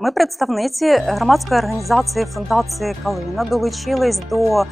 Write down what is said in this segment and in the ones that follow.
Ми представниці громадської організації фундації Калина долучились до е,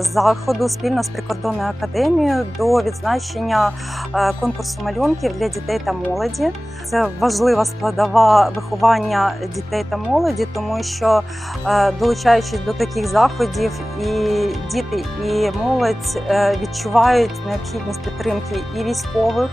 заходу спільно з прикордонною академією до відзначення е, конкурсу малюнків для дітей та молоді. Це важлива складова виховання дітей та молоді, тому що е, долучаючись до таких заходів, і діти, і молодь відчувають необхідність підтримки і військових.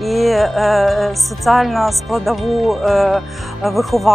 І соціальна складову е,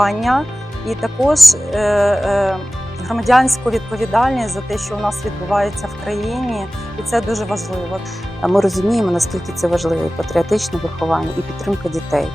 виховання, і також е, е, громадянську відповідальність за те, що у нас відбувається в країні, і це дуже важливо. Ми розуміємо, наскільки це важливо і патріотичне виховання, і підтримка дітей.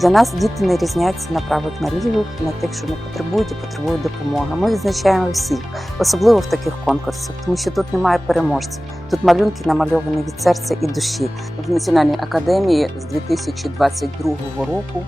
Для нас діти не різняться на правих на лівих, на тих, що не потребують і потребують допомоги. Ми відзначаємо всіх, особливо в таких конкурсах, тому що тут немає переможців. Тут малюнки намальовані від серця і душі. В Національній академії з 2022 року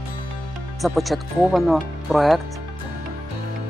започатковано проект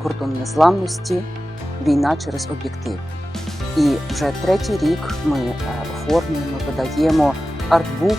кордон незламності Війна через об'єктив. І вже третій рік ми е, оформлюємо, видаємо артбук,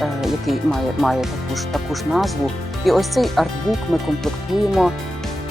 е, який має, має таку ж, таку ж назву. І ось цей артбук ми комплектуємо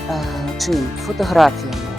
е, чим? Фотографіями,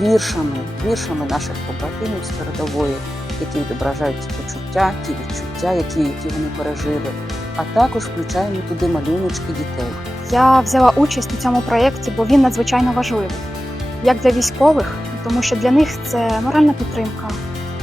віршами, віршами наших побратимів з передової, які відображають ті почуття, ті відчуття, які, які вони пережили. А також включаємо туди малюночки дітей. Я взяла участь у цьому проєкті, бо він надзвичайно важливий. Як для військових, тому що для них це моральна підтримка,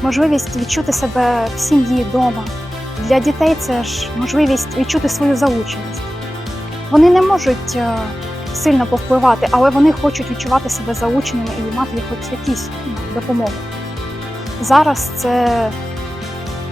можливість відчути себе в сім'ї вдома. Для дітей це ж можливість відчути свою залученість. Вони не можуть е, сильно повпливати, але вони хочуть відчувати себе залученими і мати хоч якісь ну, допомогу. Зараз це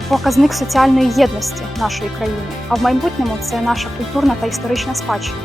показник соціальної єдності нашої країни, а в майбутньому це наша культурна та історична спадщина.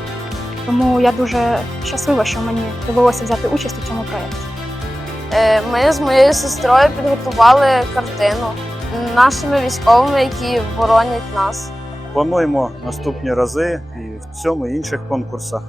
Тому я дуже щаслива, що мені довелося взяти участь у цьому проєкті. Е, Ми з моєю сестрою підготували картину нашими військовими, які боронять нас. Плануємо наступні рази і в цьому і інших конкурсах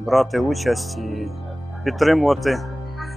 брати участь і підтримувати,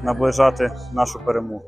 наближати нашу перемогу.